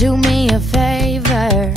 Do me a favor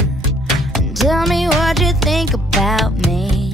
and tell me what you think about me.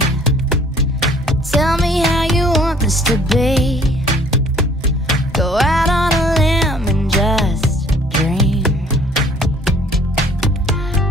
Tell me how you want this to be. Go out on a limb and just dream.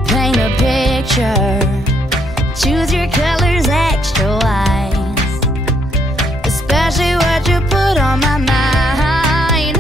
Paint a picture. Choose your colors extra wise. Especially what you put on my mind.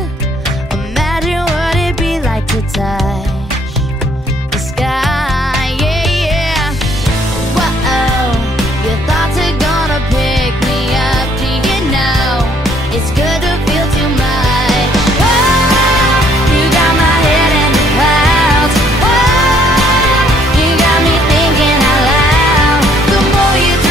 Imagine what it'd be like to touch